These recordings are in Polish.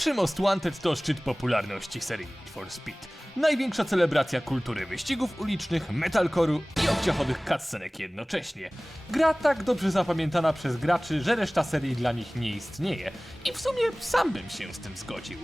Pierwszy Most Wanted to szczyt popularności serii Need for Speed. Największa celebracja kultury wyścigów ulicznych, metalcore'u i obciachowych cutscenek jednocześnie. Gra tak dobrze zapamiętana przez graczy, że reszta serii dla nich nie istnieje. I w sumie sam bym się z tym zgodził.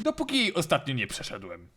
Dopóki jej ostatnio nie przeszedłem.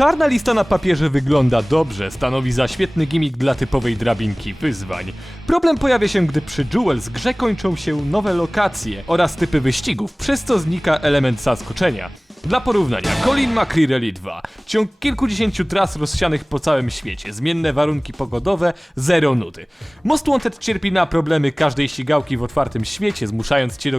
Czarna lista na papierze wygląda dobrze, stanowi za świetny gimmick dla typowej drabinki wyzwań. Problem pojawia się, gdy przy Jewels grze kończą się nowe lokacje oraz typy wyścigów, przez co znika element zaskoczenia. Dla porównania, Colin McRae Rally 2. Ciąg kilkudziesięciu tras rozsianych po całym świecie, zmienne warunki pogodowe, zero nudy. Most Wanted cierpi na problemy każdej ścigałki w otwartym świecie, zmuszając cię do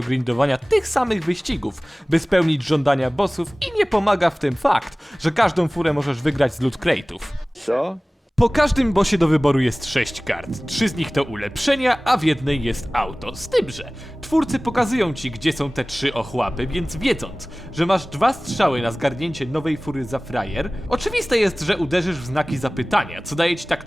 grindowania tych samych wyścigów, by spełnić żądania bossów i nie pomaga w tym fakt, że każdą furę możesz wygrać z loot crate'ów. Co? Po każdym bossie do wyboru jest 6 kart. Trzy z nich to ulepszenia, a w jednej jest auto. Z tym, że twórcy pokazują ci, gdzie są te trzy ochłapy, więc wiedząc, że masz dwa strzały na zgarnięcie nowej fury za frajer, oczywiste jest, że uderzysz w znaki zapytania, co daje ci tak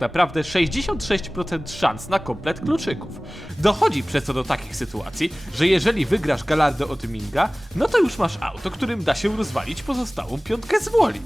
naprawdę 66% szans na komplet kluczyków. Dochodzi przez to do takich sytuacji, że jeżeli wygrasz Galardo od Minga, no to już masz auto, którym da się rozwalić pozostałą piątkę z woli.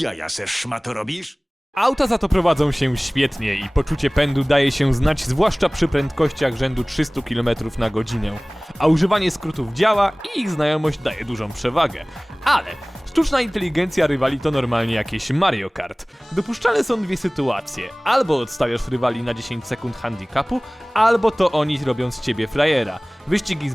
Jaja se szmato robisz? Auta za to prowadzą się świetnie i poczucie pędu daje się znać zwłaszcza przy prędkościach rzędu 300 km na godzinę. A używanie skrótów działa i ich znajomość daje dużą przewagę. Ale sztuczna inteligencja rywali to normalnie jakieś Mario Kart. Dopuszczalne są dwie sytuacje. Albo odstawiasz rywali na 10 sekund handicapu, albo to oni robią z ciebie frajera. Wyścigi z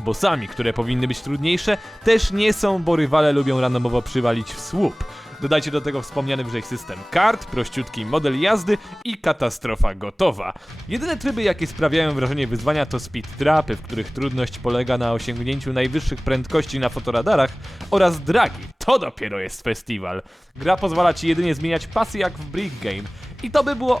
bossami, które powinny być trudniejsze, też nie są, bo rywale lubią randomowo przywalić w słup. Dodajcie do tego wspomniany wyżej system kart, prościutki model jazdy i katastrofa gotowa. Jedyne tryby, jakie sprawiają wrażenie wyzwania to speed trapy, w których trudność polega na osiągnięciu najwyższych prędkości na fotoradarach oraz dragi. To dopiero jest festiwal. Gra pozwala ci jedynie zmieniać pasy jak w Brick Game. I to by było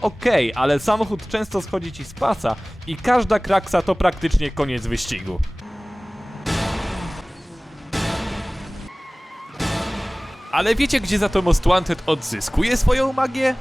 ok, ale samochód często schodzi ci z pasa i każda kraksa to praktycznie koniec wyścigu. Ale wiecie, gdzie za to Most Wanted odzyskuje swoją magię?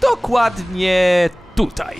Dokładnie tutaj.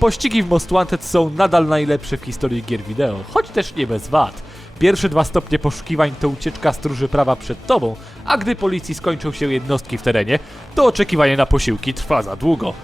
Pościgi w Most Wanted są nadal najlepsze w historii gier wideo, choć też nie bez wad. Pierwsze dwa stopnie poszukiwań to ucieczka stróży prawa przed tobą, a gdy policji skończą się jednostki w terenie, to oczekiwanie na posiłki trwa za długo.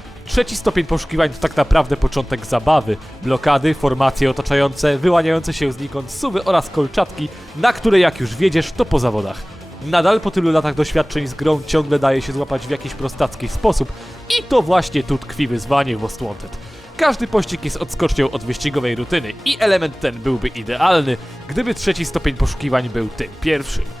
Trzeci stopień poszukiwań to tak naprawdę początek zabawy. Blokady, formacje otaczające, wyłaniające się znikąd suwy oraz kolczatki, na które jak już wiedziesz, to po zawodach. Nadal po tylu latach doświadczeń z grą ciągle daje się złapać w jakiś prostacki sposób i to właśnie tu tkwi wyzwanie w Most Wanted. Każdy pościg jest odskocznią od wyścigowej rutyny i element ten byłby idealny, gdyby trzeci stopień poszukiwań był tym pierwszym.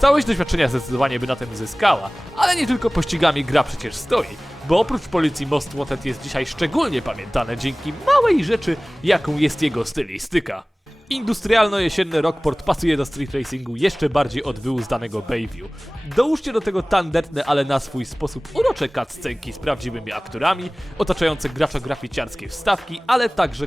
Całość doświadczenia zdecydowanie by na tym zyskała, ale nie tylko pościgami gra przecież stoi, bo oprócz policji Most Wanted jest dzisiaj szczególnie pamiętane dzięki małej rzeczy, jaką jest jego stylistyka. Industrialno-jesienny rockport pasuje do street racingu jeszcze bardziej od wyuzdanego Bayview. Dołóżcie do tego tandetne, ale na swój sposób urocze cutscenki z prawdziwymi aktorami, otaczające graczo-graficiarskie wstawki, ale także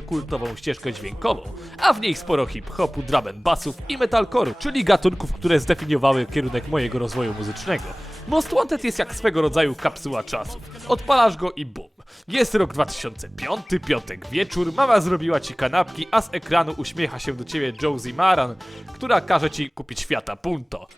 kultową ścieżkę dźwiękową, a w niej sporo hip-hopu, drum and bassów i metalcore'u, czyli gatunków, które zdefiniowały kierunek mojego rozwoju muzycznego. Most Wanted jest jak swego rodzaju kapsuła czasów. Odpalasz go i bum. Jest rok 2005, piątek wieczór, mama zrobiła ci kanapki, a z ekranu uśmiecha się do ciebie Josie Maran, która każe ci kupić Fiata Punto.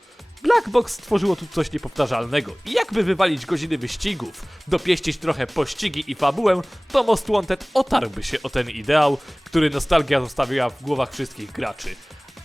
Black Box stworzyło tu coś niepowtarzalnego i jakby wywalić godziny wyścigów, dopieścić trochę pościgi i fabułę, to Most Wanted otarłby się o ten ideał, który nostalgia zostawiła w głowach wszystkich graczy.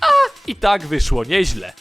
A i tak wyszło nieźle.